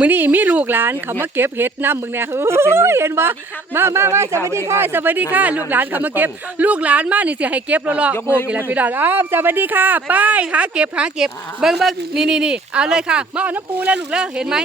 มื้อนี้มีลูกหลานเขามาเก็บเห็ดน้ำมึงเนี่ยเฮ้ยเห็นบ่มามามาสวัสดีค่ะสวัสดีค่ะ ลูกหลานเขามาเก็บ ลูกหลานมานี่สิให้เก็บรอๆโคกอีแล้วพี่น้องอ้าวสวัสดีค่ะไป้ายหาเก็บหาเก็บเบิ่งเบิ่งนี่นี่นี่เอาเลยค่ะมาเอาน้ำปูแล้วลูกแล้วเห็นไหม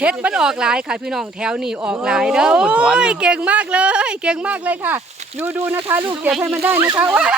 เห็ดมันออกหลายค่ะพี่น้องแถวนี้ออกหลายเด้อโอ้ยเก่งมากเลย เก่งมากเลยค่ะ ดูดูนะคะ ลูกเก็บให้มันได้นะคะว้าย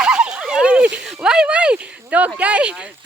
ว้ายว้ายตกใจ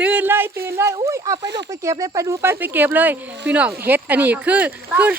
ตื่นเลยตื่นเลยอุ้ยเอาไปลูกไปเก็บเลยไปดูไปไปเก็บเลย พี่น้องเห็ดอันนี้คือคือ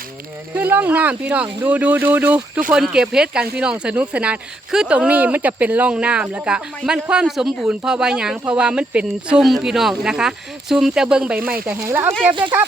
คือร่องน้ำพี่น้อง ดูดูดูดูทุกคนเก็บเพชรกันพี่น้องสนุกสนาน คือตรงนี้มันจะเป็นร่องน้ำแล้วก็มันความสมบูรณ์เพราะว่าหยังเพราะว่ามันเป็นซุ่มพี่น้องนะคะ ซุ่มแต่เบิ่งใบไม้แต่แห้งแล้วเอาเก็บเลยครับ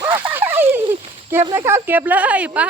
เก็บเลยครับ เก็บเลยไป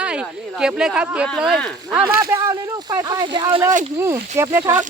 เก็บเลยครับ เก็บเลยเอามาไปเอาเลยลูกไปไปไปเอาเลยอืมเก็บเลยครับ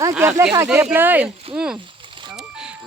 อ่าเก็บเลยค่ะเก็บเลยอืม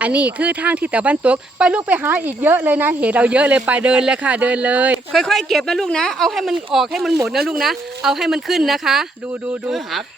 อันนี้คือทางที่ตะวันตก ไปลูกไปหาอีกเยอะเลยนะ เห็นเราเยอะเลยไปเดินเลยค่ะเดินเลย ค่อยๆ เก็บนะลูกนะ เอาให้มันออกให้มันหมดนะลูกนะ เอาให้มันขึ้นนะคะ ดูดูดู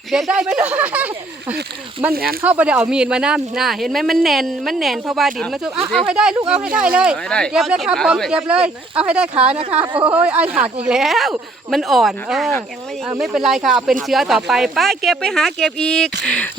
เด็ดได้ไหมลูกมันเข้าไปได้เอามีดมานั่น่ะเห็นไหมมันแน่นมันแน่นเพราะว่าดินมันชุบเอาเอาให้ได้ลูกเอาให้ได้เลย เก็บเลยครับผมเก็บเลย เอาให้ได้ขานะครับโอ้ยไอหักอีกแล้ว มันอ่อนเออเออไม่เป็นไรค่ะเอาเป็นเชื้อต่อไปไป้าเก็บไปหาเก็บอีก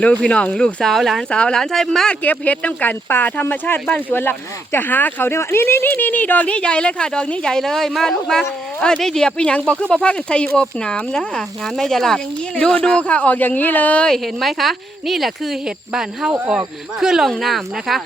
ลูกพี่น้องลูกสาวหลานสาวหลานชายมาเก็บเห็ดน้ำกันป่าธรรมชาติบ้านสวนเราจะหาเขาได้ว่านี่นี่นี่นี่นี่ดอกนี้ใหญ่เลยค่ะ ดอกนี้ใหญ่เลยมาลูกมาเออได้เหยียบไปหยังบอกคือบอกพักใส่อบหนามนะหนามไม่จะหลับดูดูค่ะออกอย่างนี้เลยเห็นไหมคะ นี่แหละคือเห็ดบ้านเฮ้าออกคือลองน้ำนะคะ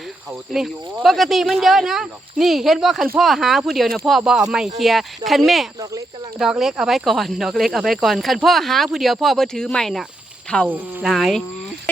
นี่ปกติมันเยอะนะ นี่เห็นว่าคันพ่อหาผู้เดียวเนี่ยพ่อบ่เอาไม้เคลียร์คันแม่ดอกเล็กกำลังดอกเล็กเอาไว้ก่อน ดอกเล็กเอาไว้ก่อนคันพ่อหาผู้เดียวพ่อบ่ถือไม้น่ะเท่าหลาย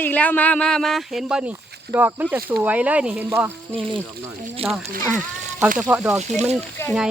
อีกแล้วมามามาเห็นบ่นี่ ดอกมันจะสวยเลยนี่เห็นบ่นี่นี่ดอกอะ เอาเฉพาะดอกที่มันไง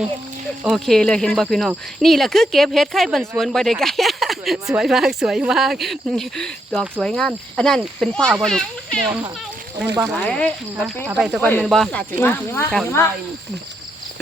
โอเคเลยเห็นบ่พี่น้อง นี่แหละคือเก็บเห็ดไข่บันสวนบ่ได้ไกลสวยมากสวยมาก ดอกสวยงาม อันนั้นเป็นพ่อเอาบ่ลูกบ่ค่ะแม่นบ่เอาไปตัวก่อนแม่นบ่อืมค่ะ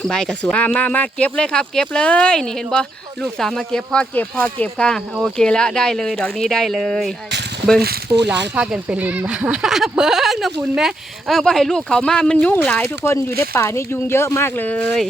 ใบกระสวยมามามาเก็บเลยครับ เก็บเลย นี่เห็นบ่ลูกสาวมาเก็บพ่อเก็บพ่อเก็บค่ะ โอเคแล้วได้เลยดอกนี้ได้เลย เบิ้งปูหลานพากันเป็นลินมาเบิ้ง นะพุ่นแม่เออบ่ให้ลูกเขามามันยุ่งหลายทุกคนอยู่ในป่านี่ยุงเยอะมากเลย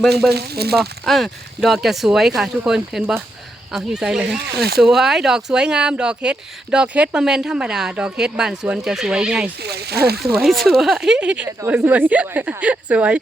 เบิงเบิงเห็นบ่เออดอกจะสวยค่ะ ทุกคนเห็นบ่ เอาอยู่ใจเลยสวยดอกสวยงาม ดอกเฮ็ด ดอกเฮ็ดประแมนธรรมดา ดอกเฮ็ดบ้านสวนจะสวยไงสวยสวยเบิ้งเบิ้งสวย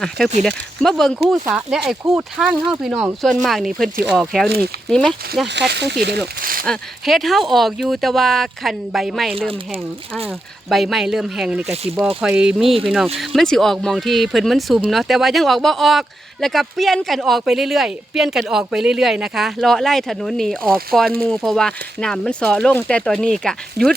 อะทั้งปีเลยมาเบิ้งคู่สะและไอ้คู่ทางเฮาพี่น้องส่วนมากนี่เพิ่นสิออกแถวนี้นี่ไหมเนี่ยคัดทั้งปีเด้ลูกอะเฮ็ดเฮาออกอยู่แต่ว่าคันใบไม้เริ่มแห้งอ่าใบไม้เริ่มแห้งนี่ก็สิบ่ค่อยมีพี่น้อง มันสิออกมองที่เพิ่นมันซุ่มเนาะแต่ว่ายังออกบ่ออก แล้วก็เปลี่ยนกันออกไปเรื่อยๆเปลี่ยนกันออกไปเรื่อยๆนะคะเลาะไล่ถนนนี่ออกก่อนมูเพราะว่าน้ำมันสอลงแต่ตอนนี้ก็หยุด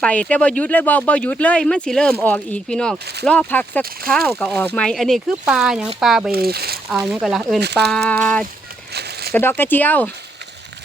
ไป แต่ว่าหยุดเลยบ่บ่หยุดเลย มันสิเริ่มออกอีกพี่น้องรอพักสักข้าวก็ออกใหม่อันนี้คือปลาหยังปลาใบอ่าหยังก็ละเอิ้นปลากระดอกกระเจียว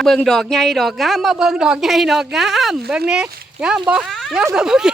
เบิ่งดอกใหญ่ดอกงามมาเบิ่งดอกใหญ่ดอกงามเบิ่งแน่งามบ่งามกับพวกแก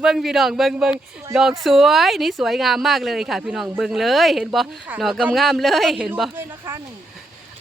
เบิ่งพี่น้องเบิ่งเบิ่งดอกสวยนี่สวยงามมากเลยค่ะ พี่น้องเบิ่งเลย เห็นบ่ดอกงามๆเลยเห็นบ่ด้วยนะคะหนึ่ง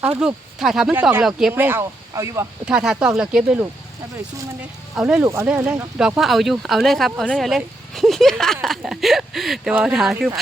เอาลูกถ้าถ้ามันตอกเราเก็บเลยเอาเอาอยู่บ่ถ้าถ้าตอกเราเก็บเลยลูกถ้าไปสู้มันเด้เอาเลยลูกเอาเลยเอาเลยดอกพ่อเอาอยู่เอาเลยครับเอาเลยเอาเลยแต่ว่าถาคือไป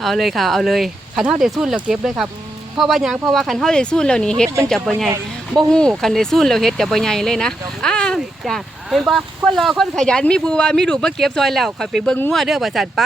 เอาเลยค่ะเอาเลยขันเท่าเดซุนเราเก็บเลยครับเพราะว่าหยังเพราะว่าขันเท่าเดซุนแล้วนี่เฮ็ดมันจะบ่ใหญ่บ่ฮู้ขันเดซุนแล้วเฮ็ดจะบ่ใหญ่เลยนะอ้าวจ้าเห็นบ่คนรอคนขยันมีผู้ว่ามีลูกมาเก็บซอยแล้วค่อยไปเบิ่งงัวเด้อว่าจัดไป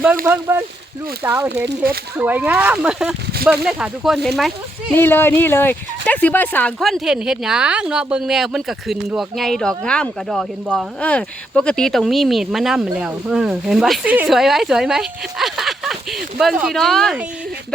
เบิ่งเบิ่งเบิ่งลูกสาวเห็นเฮ็ดสวยงาม เบิ่งเลยค่ะทุกคนเห็นไหมนี่เลยนี่เลยจักสิมาสร้างคอนเทนต์เฮ็ดหยังเนาะเบิ่งแนวมันก็ขึ้นดอกใหญ่ดอกงามก็ดอกเห็นบ่เออ ปกติต้องมีมีดมานํแล้วเออเห็นบ่สวยไหมสวยไหมเบิ่งพี่น้อง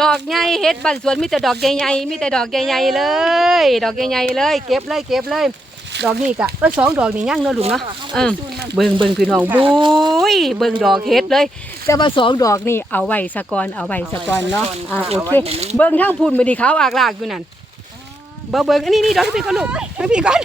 ดอกใหญ่เฮ็ดบ้านสวนมีแต่ดอกใหญ่ๆมีแต่ดอกใหญ่ๆเลย ดอกใหญ่ๆเลย เก็บเลยเก็บเลย ดอกนี้กะเอ้ยสองดอกนี่ยังเนาะลุงเนาะเออเบิ่งเบิ่งพี่น้องบุ้ยเบิ่งดอกเฮ็ดเลย แต่ว่าสองดอกนี่เอาไว้สะก่อนเอาไว้สะก่อนเนาะอ่าโอเคเบิ่งทั้งพุ่นบ่ดีขาวอากลากอยู่นั่นเบิ่งเบิ่งอันนี้นี่ดอกพี่ก่อนลูกให้พี่ก่อน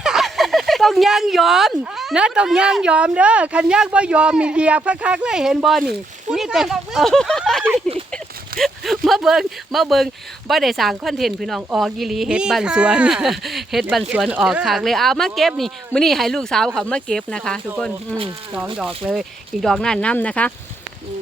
ต้องย่างยอมนะต้องย่างยอมเด้อคันย่างบ่ยอมนี่เหยียบคักๆเลยเห็นบ่นี่นี่แต่ มาเบิงมาเบิงบ่ได้สร้างคอนเทนต์พี่น้องออกยีหลีเฮ็ดบ้านสวนเฮ็ดบ้านสวนออกคักเลยเอามาเก็บนี่มื้อนี้ให้ลูกสาวเขามาเก็บนะคะ ทุกคนอืมสองดอกเลย อีกดอกนั่นนํนะคะ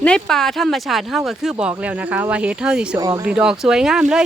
ในป่าธรรมชาติเฮาก็คือบอกแล้วนะคะ ว่าเฮ็ดเฮาสิสิออกดีดอกสวยงามเลย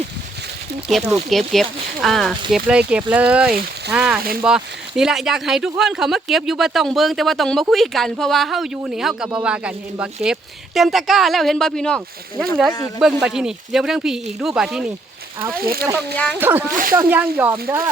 เก็บลูกเก็บเก็บอ่า เก็บเลยเก็บเลยอ่าเห็นบ่นี่แหละอยากให้ทุกคนเขามาเก็บอยู่บ่ต้องเบิ่งแต่ว่าต้องมาคุยกัน เพราะว่าเฮาอยู่นี่เฮาก็บ่ว่ากันเห็นบ่เก็บ เต็มตะกร้าแล้วเห็นบ่พี่น้อง ยังเหลืออีกเบิ่งบัดที่นี่เดี๋ยวทั้งพี่อีกดูบัดที่นี่เอาเก็บก็ต้องย่างต้องต้องย่างยอมเด้อ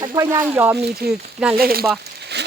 ถ้าค่อยย่างยอมนี่ถือนั่นเลยเห็นบ่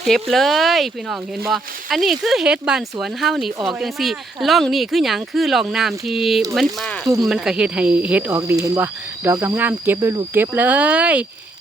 เก็บเลย พี่น้องเห็นบ่อันนี้คือเฮ็ดบ้านสวนเฮานี่ออกจังซี่ร่องนี่คือหยังคือร่องน้ำที่มันซุ่มมันก็เฮ็ดให้เฮ็ดออกดีเห็นบ่ดอกงามๆเก็บเลยลูกเก็บเลย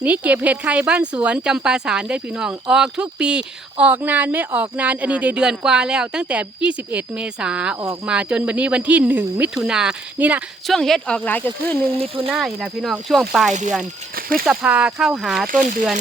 นี่เก็บเห็ดไข่บ้านสวนจำปาสารได้อพี่น้องออกทุกปีออกนานไม่ออกนานอันนี้ได้เดือนกว่าแล้ว ตั้งแต่ 21 เมษาออกมาจนวันนี้วันที่ 1 มิถุนานี่นะช่วงเฮ็ดออกหลายก็คือ1มิถุนานี่นะพี่น้องช่วงปลายเดือน พฤษภาเข้าหาต้นเดือน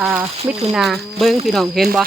อ่ามิถุนาเบิ้งพี่น้องเห็นบ่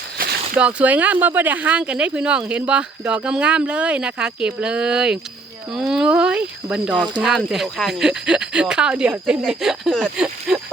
ดอกสวยงามบ่บ่ได้ห่างกันได้พี่น้องเห็นบ่ดอกงามๆเลยนะคะ เก็บเลย โอ้ยบันดอกงามเดีเจ้ยวข้างข้าวเดียวเต็มเลยเกิด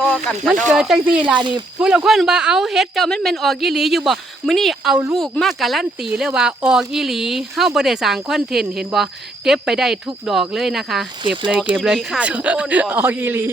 ต่อกันมันเกิดจังซี่ล่ะนี่ผู้ละคนว่าเอาเฮ็ดเจ้ามันเป็นออกอีหลีอยู่บ่มื้อนี้เอาลูกมากการันตีเลยว่าออกอีหลีเฮาบ่ได้สร้างคอนเทนต์เห็นบ่เก็บไปได้ทุกดอกเลยนะคะ เก็บเลยเก็บเลยค่ะทุกคนออกอีหลี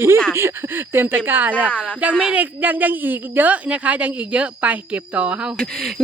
เต็มตะกร้าแล้วยังไม่ได้ยังยังอีกเยอะนะคะ ยังอีกเยอะไปเก็บต่อเฮา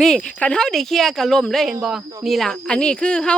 นี่คันเฮาได้เคลียร์ก็ล่มเลยเห็นบ่นี่ล่ะ อันนี้คือเฮา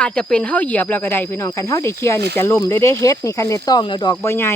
อาจจะเป็นเฮาเหยียบแล้วก็ได้พี่น้องคันเฮาได้เคลียร์นี่จะล่มได้ได้เฮ็ดนี่คันได้ต้องแล้วดอกบ่ใหญ่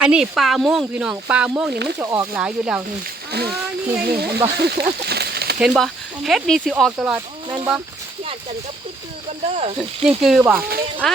อันนี้ปลาโม่วงพี่น้องปลาโม่วงนี่มันจะออกหลายอยู่แล้วนี่อันนี้นี่นี่เห็นบ่เห็นบ่เฮ็ดนี่สิออกตลอดแม่นบ่ญาติกันกับคือคือกันเด้อกิ้งกือบ่อ่า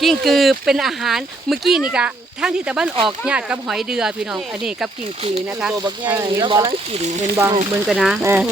กิ้งกือเป็นอาหารเมื่อกี้นี่กะ ทางที่ตะวันออกญาติกับหอยเดือพี่น้อง อันนี้กับกิ้งกือนะคะตัวบักใหญ่เออเห็นแล้วบ่กำลังกิน เห็นบ่เบิ่งกันนะเออโ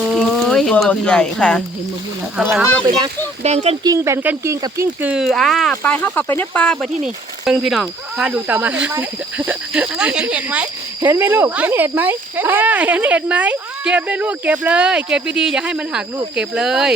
อ้ยเห็นตัวบ่บักพี่ใหน้ญ่องค่ะเออเห็นบ่พี่น้องกำลังเอาเอาไปนะแบ่งกันกิ้งแบ่งกันกิ้งกับกิ้งกืออ่าไปเฮาเข้าไปในป่าบ่ที่นี่เบิ่งพี่น้องพาลูกเต่ามา แล้วเห็นเห็นไหม เห็นไหมลูก เห็นเห็ดไหมอ่าเห็นเห็ดไหม เก็บเลยลูกเก็บเลย เก็บดีๆอย่าให้มันหักลูกเก็บเลย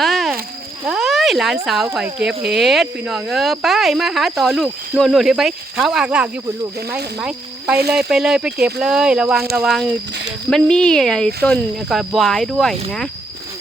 อ่า เอ้ยหลานสาวข่อยเก็บเห็ดพี่น้องเออไปมาหาต่อลูกนวลนวลเห็นไหมเขาอากลากอยู่คุณลูกเห็นไหมเห็นไหมไปเลยไปเลยไปเก็บเลย ระวังระวังมันมีไอ้ต้นก็บวายด้วยนะ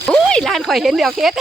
อุ้ยหลานข่อยเห็นดอกเห็ด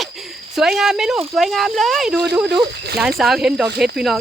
สวยงามไหมลูกสวยงามเลย ดูดูดูหลานสาวเห็นดอกเห็ดพี่น้อง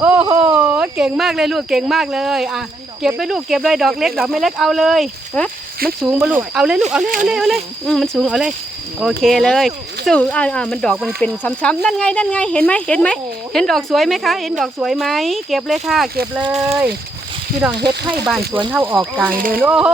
โอ้โหเก่งมากเลยลูกเก่งมากเลยอะเก็บเลยลูกเก็บเลยดอกเล็กดอกไม่เล็กเอาเลยฮะ มันสูงปะลูก เอาเลยลูก เอาเลย เอาเลย เอาเลยอืมมันสูง เอาเลย โอเคเลย สูง อ่าอ่ามันดอกมันเป็นซ้ำๆนั่นไง นั่นไง เห็นไหมเห็นไหม เห็นดอกสวยไหมคะ เห็นดอกสวยไหม เก็บเลยค่ะ เก็บเลย พี่น้องเฮ็ดให้บ้านสวนเท่าออกกลางเดิน โอ้โห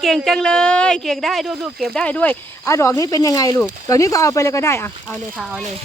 เก่งจังเลย เก่งได้ด้วยลูก เก็บได้ด้วยอะดอกนี้เป็นยังไงลูก ดอกนี้ก็เอาไปเลยก็ได้อะ เอาเลยค่ะ เอาเลย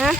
ฮะ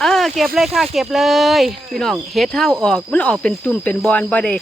เออเก็บเลยค่ะเก็บเลยพี่น้องเฮ็ดเท่าออกมันออกเป็นตุ่มเป็นบอลบ่ได้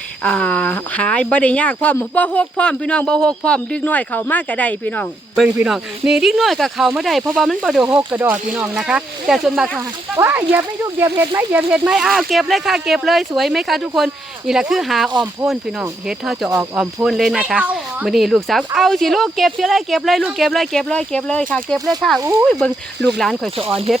อ่าหายบ่ได้ยากพร้อมบ่หกพร้อมพี่น้องบ่หกพร้อมดิกน้อยเข้ามาก็ได้พี่น้องเบิ่งพี่น้องนี่ดิกน้อยก็เข้ามาได้เพราะว่ามันบ่ได้หกกระดอกพี่น้องนะคะ แต่ส่วนมากค่ะว้าเหยียบไม่ลูกเหยียบเห็ดไหมเหยียบเห็ดไหมอ้าวเก็บเลยค่ะเก็บเลยสวยไหมคะทุกคนนี่แหละคือหาออมพ่นพี่น้องเฮ็ดเท่าจะออกออมพ่นเลยนะคะมื้อนี้ลูกสาวเอาสิลูกเก็บสิเลยเก็บเลยลูกเก็บเลยเก็บเลยเก็บเลยค่ะ เก็บเลยค่ะอุ้ยเบิ่งลูกหลานข่อยสะอ่อนเฮ็ด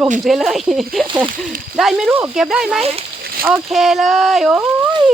ลมเสียเลย ได้ไหมลูกเก็บได้ไหมโอเคเลยโอ้ย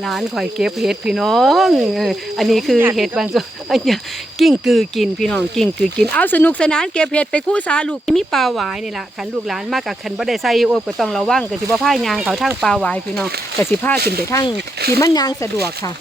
หลานข่อยเก็บเห็ดพี่น้องเอออันนี้คือเห็ดบางส่วนอันเนี้ยกิ้งกือกินพี่น้องกิ้งกือกินเอาสนุกสนานเก็บเห็ดไปคู่สาลูกมีปลาหวายนี่ล่ะขันลูกหลานมากกับขันบ่ได้ใส่โอบก็ต้องระวังก็สิบ่พายางเขาทางปลาหวายพี่น้องก็สิพากินไปทางที่มันยางสะดวกค่ะ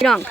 พี่น้อง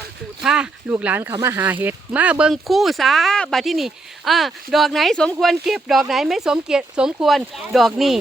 พาลูกหลานเขามาหาเห็ด มาเบิงคู่สาบัดที่นี่อ่าดอกไหนสมควรเก็บดอกไหนไม่สมเกียรติสมควรดอกนี้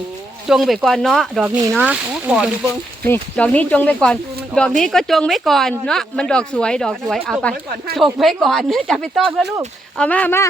จงไปก่อนเนาะดอกนี้เนาะขอดูเบิ่งนี่ ดอกนี้จงไว้ก่อน ดอกนี้ก็จงไว้ก่อนเนาะมันดอกสวยดอกสวยเอาไปจงไว้ก่อนจะไปต้อนแล้วลูกเอามามา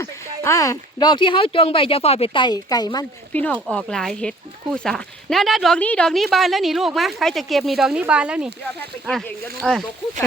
อ่าดอกที่เขาจงไปจะฟอยไปไต่ไก่มันพี่น้องออกหลายเห็ดคู่สานะนะดอกนี้ดอกนี้บานแล้วนี่ลูกมาใครจะเก็บนี่ดอกนี้บานแล้วนี่เดี๋ยวแพทย์ไปเก็บเองเดี๋ยวหนูเออตกคู่สา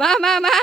มามามา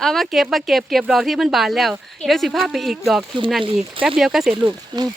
เอามาเก็บมาเก็บเก็บดอกที่มันบานแล้วเดี๋ยวสิพาไปอีกดอกจุ่มนั่นอีกแป๊บเดียวก็เสร็จลูกอืม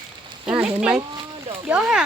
อ่าเห็นไหม เดี๋ยวค่ะ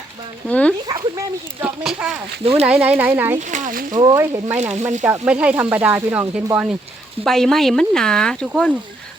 อืมนี่ค่ะคุณแม่มีอีกดอกหนึงค่ะดูไหนไหนไหนไหน นี่ค่ะนี่โอ้ยเห็นไหมนั่นมันจะไม่ใช่ธรรมดาพี่น้องเห็นบอลนี่ ใบไม้มันหนา ทุกคน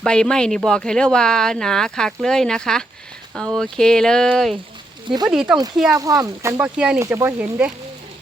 ใบไม้นี่บอกให้เลยว่าหนาคักเลยนะคะเอาโอเคเลย ดีพอดีต้องเคลียร์พร้อมคันบ่เคลียร์นี่จะบ่เห็นเด้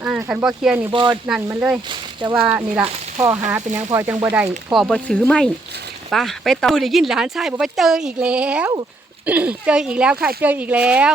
อ่าคันบ่เคลียร์นี่บ่นั่นมันเลย แต่ว่านี่ล่ะพ่อหาเป็นหยังพ่อจังบ่ได้พ่อบ่ถือไม้ไปะไปต่อได้ยินหลานชายบอกว่าเจออีกแล้ว เจออีกแล้วค่ะ เจออีกแล้ว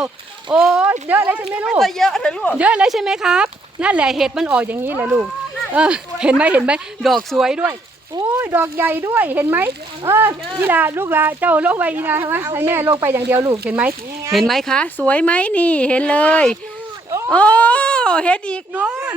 โอ้ยเยอะเลยใช่ไหมลูกไม่เยอะเลยลูกเยอะเลยใช่ไหมครับ นั่นแหละเห็ดมันออกอย่างนี้แหละลูก เออ เห็นไหมเห็นไหมดอกสวยด้วยโอ้ยดอกใหญ่ด้วยเห็นไหมเอออีลาลูกลาเจ้าลงไปอีลาฮะให้แม่ลงไปอย่างเดียวลูกเห็นไหมเห็นไหมคะ สวยไหมนี่เห็นเลย โอ้เห็ดอีกโน้น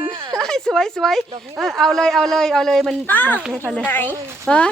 สวยสวยเออเอาเลยเอาเลยเอาเลยมันดอกเล็กกันเลยเออ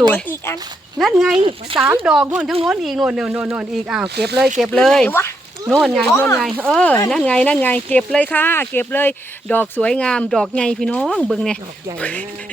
สวยอีกอันนั่นไงสามดอกโน่นทั้งโน้นอีกโน่นโน่นโน่นโน่นอีกอ้าวเก็บเลยเก็บเลยวะ โน่นไงโน่นไง เออ นั่นไง นั่นไง เก็บเลยค่ะ เก็บเลย ดอกสวยงาม ดอกใหญ่พี่น้องเบิ่งเนี่ยใหญ่มา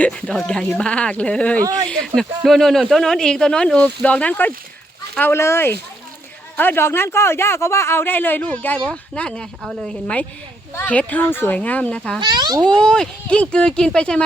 กดอกใหญ่มากเลยโน่นโน่นโน่นตัวโน้นอีกตัวโน้นอีกดอกนั้นก็เอาเลย เออ ดอกนั้นก็ย่าก็ว่าเอาได้เลยลูกยายบอกว่านั่นไง เอาเลยเห็นไหมเฮ็ดเท่าสวยงามนะคะ อุ้ย กิ้งกือกินไปใช่ไหม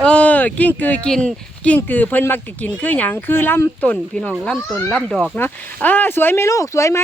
เออ กิ้งกือกิน กิ้งกือเพิ่นมักจะกินคือหยังคือลำต้นพี่น้องลำต้นลำดอกเนาะ เออ สวยไหมลูก สวยไหม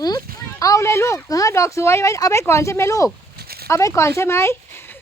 หืมเอาเลยลูกเออดอกสวยไว้เอาไปก่อนใช่ไหมลูก เอาไปก่อนใช่ไหม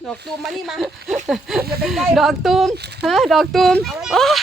ดอกตูมมานี่มาอย่าไปใกล้ดอกตูมเออดอกตูมโอ้ย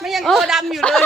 ไม่ยังตัวดำอยู่เลย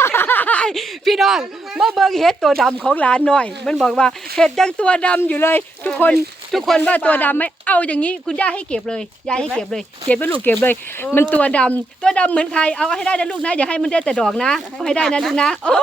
พี่น้องมาเบิ่งเห็ดตัวดำของหลานหน่อย มันบอกว่าเห็ดยังตัวดำอยู่เลย ทุกคน ทุกคนว่าตัวดำไหมเอาอย่างนี้คุณย่าให้เก็บเลยย่าให้เก็บเลย เก็บไว้ลูกเก็บเลย มันตัวดำตัวดำเหมือนใครเอาให้ได้นะลูกนะอย่าให้มันได้แต่ดอกนะเอาให้ได้นะลูกนะ โอ้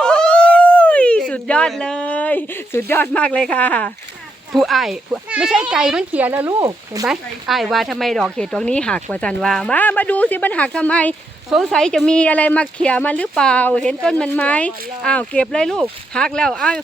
ยสุดยอดเลย สุดยอดมากเลยค่ะ ผู้อ้ายผู้ไม่ใช่ไก่มันเขียนแล้วลูกเห็นไหมอ้ายว่าทำไมดอกเห็ดดอกนี้หักว่าจันว่ามามาดูสิมันหักทำไม สงสัยจะมีอะไรมาเขี่ยมันหรือเปล่า เห็นต้นมันไหมอ้าวเก็บเลยลูกหักแล้วอ้าว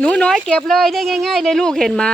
หนูน้อยเก็บเลยได้ง่าย ๆ เลยลูกเห็นไหม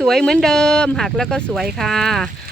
สวยเหมือนเดิม หักแล้วก็สวยค่ะ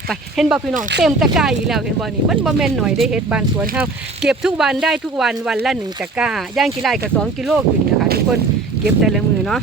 ไปเห็นบ่พี่น้องเต็มตะกร้าอีกแล้วเห็นบ่นี่มันบ่แม่นหน่อยได้เฮ็ดบานสวนเฮาเก็บทุกวันได้ทุกวันวันละหนึ่งตะกร้าย่างกี่ไร่ก็สองกิโลขึ้นนะคะทุกคนเก็บแต่ละมือเนาะ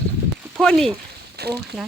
พวกนี่โอ้นะ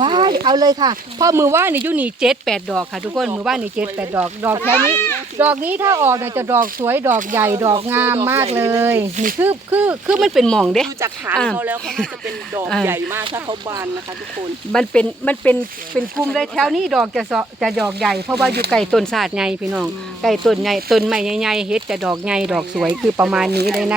ว้ายเอาเลยค่ะเพอมือว่านนี่อยู่นี่เจ็ดแปดดอกค่ะ ทุกคนมือว่านนี่เจ็ดแปดดอก ดอกแค่นี้ ดอกนี้ถ้าออกเนี่ยจะดอกสวยดอกใหญ่ดอกงามมากเลย นี่คือคือคือมันเป็นหม่องเด้ ดูจากฐานเขาแล้วเขาน่าจะเป็นดอกอ่า ใหญ่มากถ้าเขาบานนะคะ ทุกคนมันเป็นมันเป็นเป็นกลุ่มเลยแถวนี้ดอกจะเสาะจะดอกใหญ่เพราะว่าอยู่ไก่ต้นศาสตร์ใหญ่พี่น้องไก่ต้นใหญ่ต้นไม้ใหญ่ๆเฮ็ดจะดอกใหญ่ดอกสวยคือประมาณนี้เลยน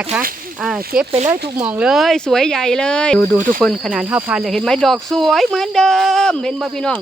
ะคะอ่าเก็บไปเลยทุกหมองเลย สวยใหญ่เลย ดูดูทุกคนขนาดเท่าพันเลยเห็นไหมดอกสวยเหมือนเดิมเห็นบ่พี่น้อง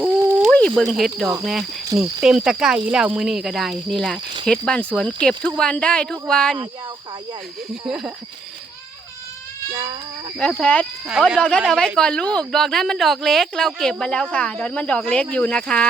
อุ้ยเบิ่งเห็ดดอกแน่นี่เต็มตะกร้าอีแล้วมือนี่ก็ได้นี่แหละเห็ดบ้านสวนเก็บทุกวันได้ทุกวันขายาวขาใหญ่ด้วยค่ะจ้าแม่แพทย์โอ้ดอกนั้นเอาไว้ก่อนลูก ดอกนั้นมันดอกเล็ก เราเก็บมาแล้วค่ะ ดอกนั้นมันดอกเล็กอยู่นะคะ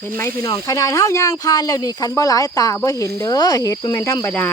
เห็นไหมพี่น้อง ขนาดเท้ายางพานแล้วนี่คันบ่หลายตาบ่เห็นเด้อเห็ดมันเป็นธรรมดา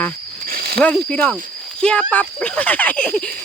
เบิ่งพี่น้อง เคลียร์ปับเลย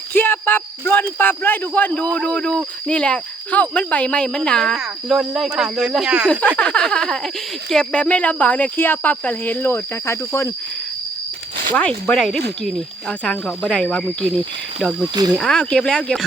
เคลียร์ปับหล่นปับเลยทุกคนดูดูดูนี่แหละเฮามันใบไม้มันหนาหล่นเลยค่ะหล่นเลยเก็บแบบไม่ลำบากเลยเคลียร์ปับกันเห็นโหลดนะคะ ทุกคนว้ายบ่ได้เด้เมื่อกี้นี่เอาสร้างเถาะบ่ได้ว่าเมื่อกี้นี่ดอกเมื่อกี้นี่อ้าวเก็บแล้วเก็บ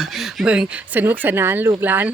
เบิ่งสนุกสนานลูกหลาน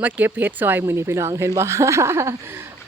มาเก็บเห็ดซอยมื้อนี้พี่น้องเห็นบ่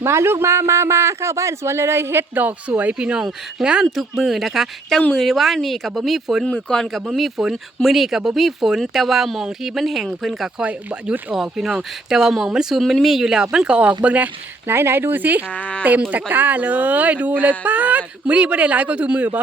มาลูกมามามาเข้าบ้านสวนเลยเลยเฮ็ดดอกสวยพี่น้องงามทุกมือนะคะจังมือว่านี่กับบ่มีฝนมือก่อนกับบ่มีฝน มือนี้กับบ่มีฝน แต่ว่าหมองที่มันแห้งเพิ่นก็ค่อยบ่หยุดออกพี่น้อง แต่ว่าหมองมันซุมมันมีอยู่แล้วมันก็ออกเบิ่งนะไหนไหนดูสิค่ะเต็มตะกร้าเลยดูเลยป้าดมือนี้ไม่ได้หลายกว่าทุกมือบ่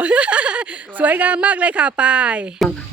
สวยงามมากเลยค่ะปาย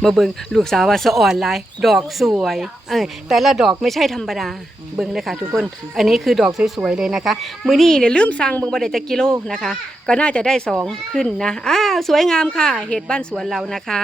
มาเบิงลูกสาวว่าสะอ่อนหลาย ดอกสวยเออแต่ละดอกไม่ใช่ธรรมดาเบิงเลยค่ะ ทุกคน อันนี้คือดอกสวยๆเลยนะคะ มือนี้เนี่ยลืมสั่งเบิงบ่ได้จักกิโลนะคะ ก็น่าจะได้สองขึ้นนะอ้าวสวยงามค่ะเห็ดบ้านสวนเรานะคะ